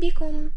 بكم؟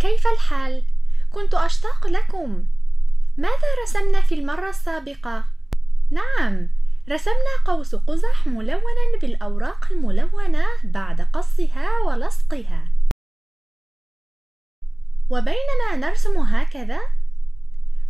كيف الحال؟ كنت أشتاق لكم. ماذا رسمنا في المرة السابقة؟ نعم رسمنا قوس قزح ملونا بالأوراق الملونة بعد قصها ولصقها. وبينما نرسم هكذا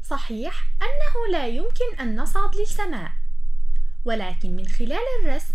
صحيح أنه لا يمكن أن نصعد للسماء. ولكن من خلال الرسم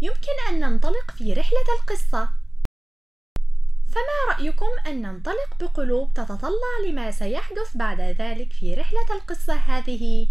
يمكن أن ننطلق في رحلة القصة. فما رأيكم أن ننطلق بقلوب تتطلع لما سيحدث بعد ذلك في رحلة القصة هذه؟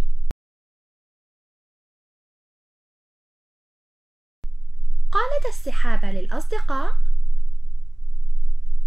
قالت السحابة للأصدقاء: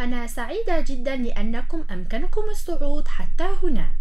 أنا سعيدة جدا لأنكم أمكنكم الصعود حتى هنا.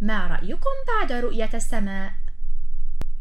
ما رأيكم بعد رؤية السماء؟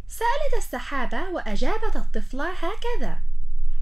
سألت السحابة وأجابت الطفلة هكذا: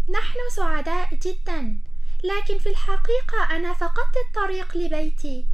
نحن سعداء جدا لكن في الحقيقة أنا فقدت الطريق لبيتي.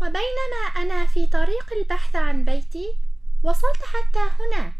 وبينما أنا في طريق البحث عن بيتي وصلت حتى هنا.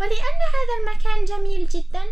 ولأن هذا المكان جميل جدا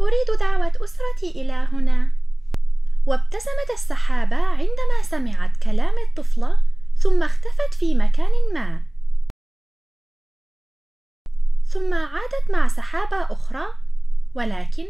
أريد دعوة أسرتي إلى هنا. وابتسمت السحابة عندما سمعت كلام الطفلة ثم اختفت في مكان ما. ثم عادت مع سحابة أخرى ولكن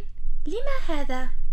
لما هذا؟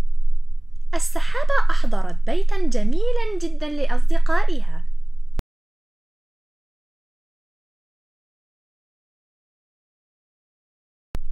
السحابة أحضرت بيتا جميلا جدا لأصدقائها.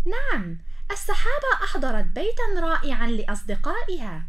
نعم السحابة أحضرت بيتا رائعا لأصدقائها.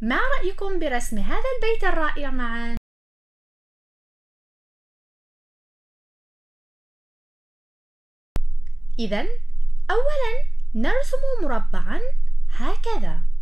ما رأيكم برسم هذا البيت الرائع معا؟ إذا أولا نرسم مربعا هكذا.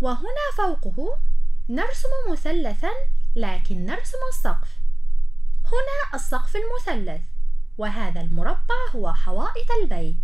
وهنا فوقه نرسم مثلثا لكن نرسم السقف. هنا السقف المثلث وهذا المربع هو حوائط البيت.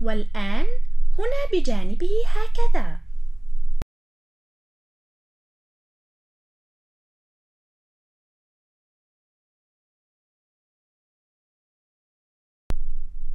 والآن هنا بجانبه هكذا.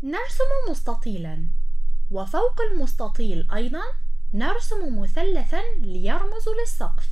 نرسم مستطيلا. وفوق المستطيل أيضا نرسم مثلثا ليرمز للسقف.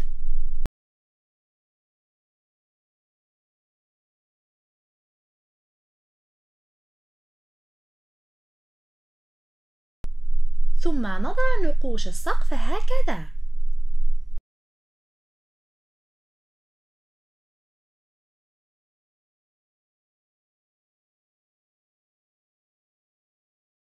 ثم نضع نقوش السقف هكذا.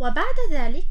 وبعد ذلك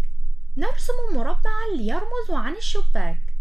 نرسم مربعا ليرمز عن الشباك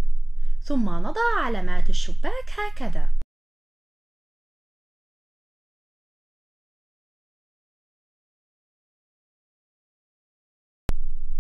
ثم نضع علامات الشباك هكذا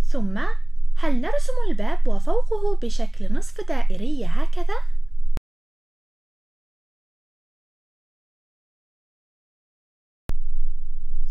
ثم هل نرسم الباب وفوقه بشكل نصف دائري هكذا؟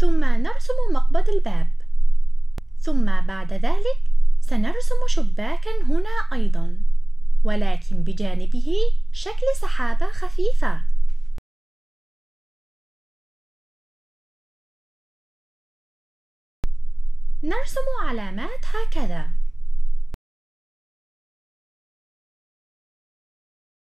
ثم نرسم مقبض الباب ثم بعد ذلك سنرسم شباكا هنا أيضا ولكن بجانبه شكل سحابة خفيفة. نرسم علامات هكذا.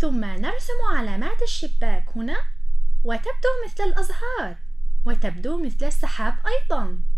ثم نرسم علامات الشباك هنا وتبدو مثل الأزهار وتبدو مثل السحاب أيضاً.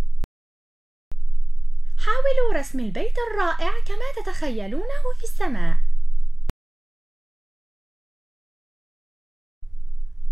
حاولوا رسم البيت الرائع كما تتخيلونه في السماء.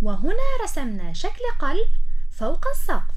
وهنا رسمنا شكل قلب فوق السقف.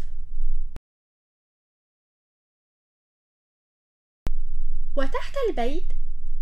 وتحت البيت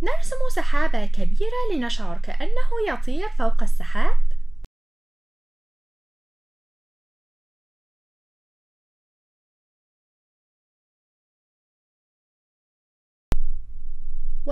نرسم سحابة كبيرة لنشعر كأنه يطير فوق السحاب.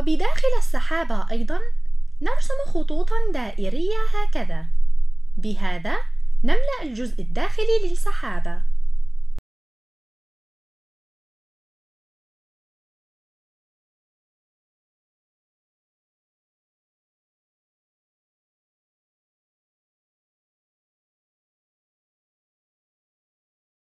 وبداخل السحابة أيضا نرسم خطوطا دائرية هكذا بهذا نملأ الجزء الداخلي للسحابة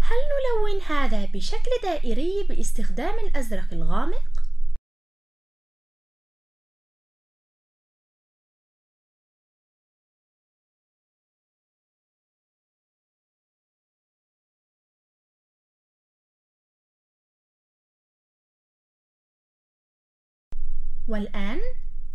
هل نلون هذا بشكل دائري باستخدام الأزرق الغامق؟ والآن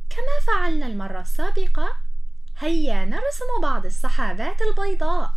كما فعلنا المرة السابقة هيا نرسم بعض السحابات البيضاء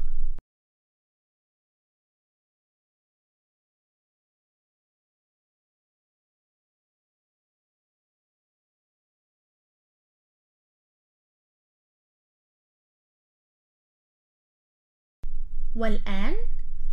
والآن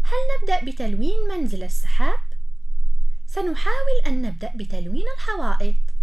هل نبدأ بتلوين منزل السحاب؟ سنحاول أن نبدأ بتلوين الحوائط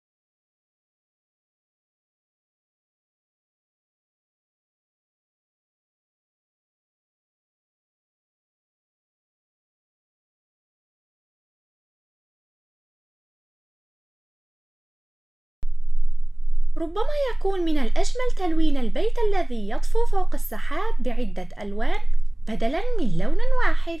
ربما يكون من الأجمل تلوين البيت الذي يطفو فوق السحاب بعدة ألوان بدلاً من لون واحد.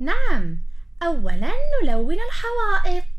نعم، أولاً نلون الحوائط.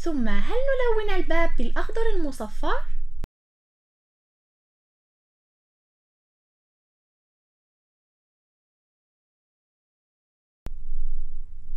ثم هل نلون الباب بالأخضر المصفر؟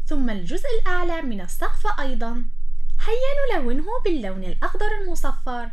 ثم الجزء الأعلى من السقف أيضا. هيا نلونه باللون الأخضر المصفر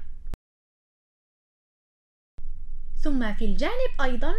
ثم في الجانب أيضا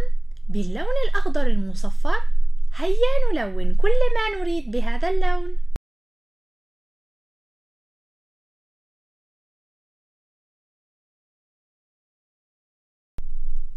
باللون الأخضر المصفر هيا نلون كل ما نريد بهذا اللون.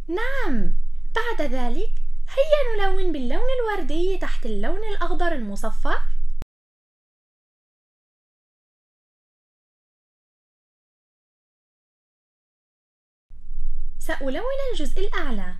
نعم. بعد ذلك هيا نلون باللون الوردي تحت اللون الأخضر المصفر. سألون الجزء الأعلى.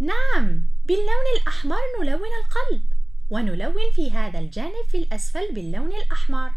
نعم. باللون الأحمر نلون القلب. ونلون في هذا الجانب في الأسفل باللون الأحمر.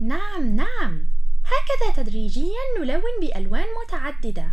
نعم نعم. هكذا تدريجيا نلون بألوان متعددة.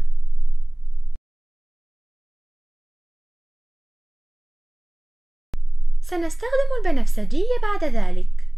سنستخدم البنفسجي بعد ذلك.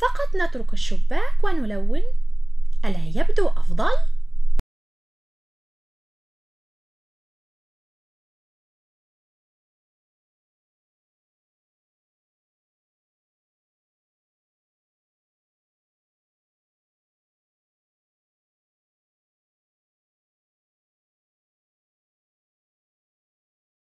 فقط نترك الشباك ونلون ألا يبدو أفضل؟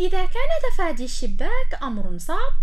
إذا كان تفادي الشباك أمر صعب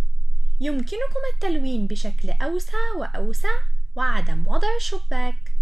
يمكنكم التلوين بشكل أوسع وأوسع وعدم وضع الشباك.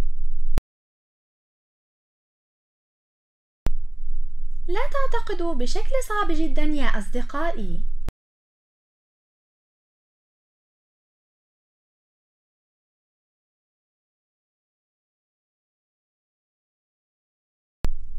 لا تعتقدوا بشكل صعب جدا يا أصدقائي.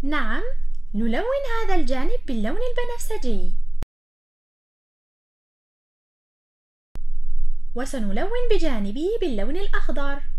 نعم نلون هذا الجانب باللون البنفسجي. وسنلون بجانبه باللون الأخضر.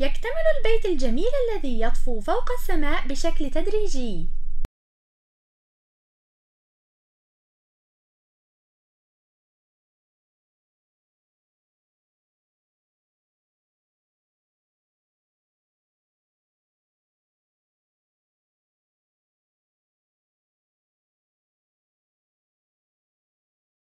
يكتمل البيت الجميل الذي يطفو فوق السماء بشكل تدريجي.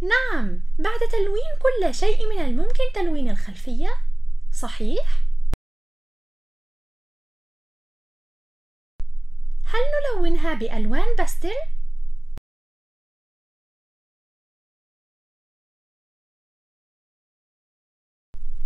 نعم بعد تلوين كل شيء من الممكن تلوين الخلفية صحيح؟ هل نلونها بألوان باستل؟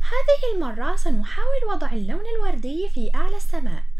هذه المرة سنحاول وضع اللون الوردي في أعلى السماء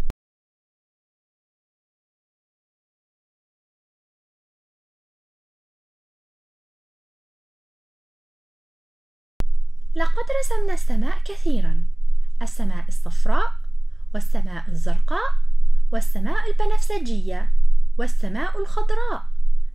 لقد رسمنا السماء كثيرا. السماء الصفراء والسماء الزرقاء والسماء البنفسجية والسماء الخضراء.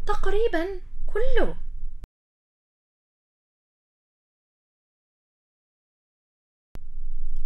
تقريبا كله.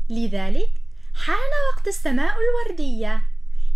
لذلك حان وقت السماء الوردية.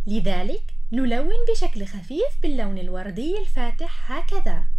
لذلك نلون بشكل خفيف باللون الوردي الفاتح هكذا.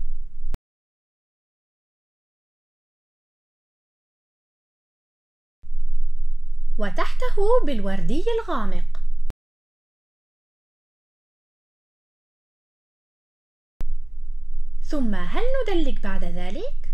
وتحته بالوردي الغامق ثم هل ندلك بعد ذلك؟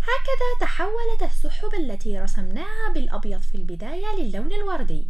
هكذا تحولت السحب التي رسمناها بالأبيض في البداية للون الوردي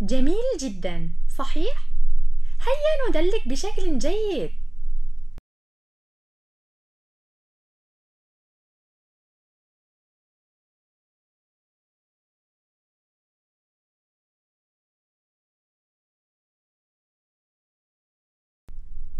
جميل جدا صحيح؟ هيا ندلك بشكل جيد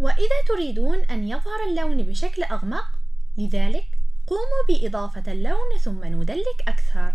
وإذا تريدون أن يظهر اللون بشكل أغمق لذلك قوموا بإضافة اللون ثم ندلك أكثر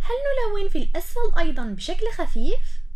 هل نلون في الأسفل أيضا بشكل خفيف؟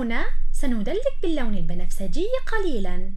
هنا سندلك باللون البنفسجي قليلا.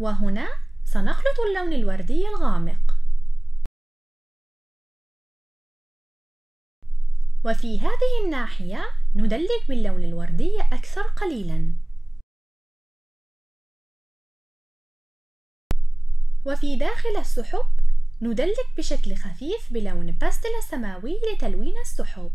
وهنا سنخلط اللون الوردي الغامق. وفي هذه الناحية ندلك باللون الوردي أكثر قليلا. وفي داخل السحب ندلك بشكل خفيف بلون باستل سماوي لتلوين السحب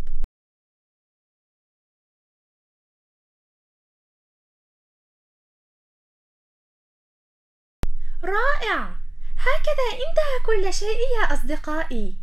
رائع! هكذا انتهى كل شيء يا أصدقائي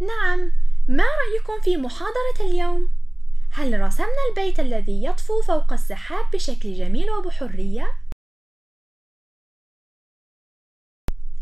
نعم ما رأيكم في محاضرة اليوم؟ هل رسمنا البيت الذي يطفو فوق السحاب بشكل جميل وبحرية؟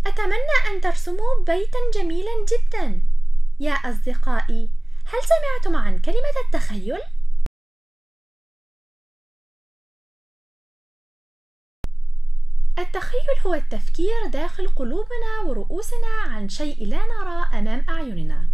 أتمنى أن ترسموا بيتا جميلا جدا. يا أصدقائي هل سمعتم عن كلمة التخيل؟ التخيل هو التفكير داخل قلوبنا ورؤوسنا عن شيء لا نرى أمام أعيننا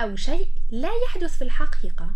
أو شيء لا يحدث في الحقيقة.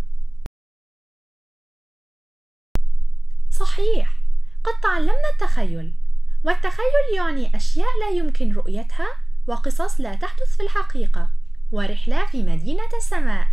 صحيح قد تعلمنا التخيل. والتخيل يعني أشياء لا يمكن رؤيتها وقصص لا تحدث في الحقيقة ورحلة في مدينة السماء.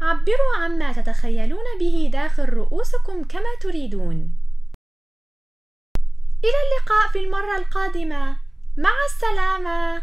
عبروا عما تتخيلون به داخل رؤوسكم كما تريدون. إلى اللقاء في المرة القادمة. مع السلامة.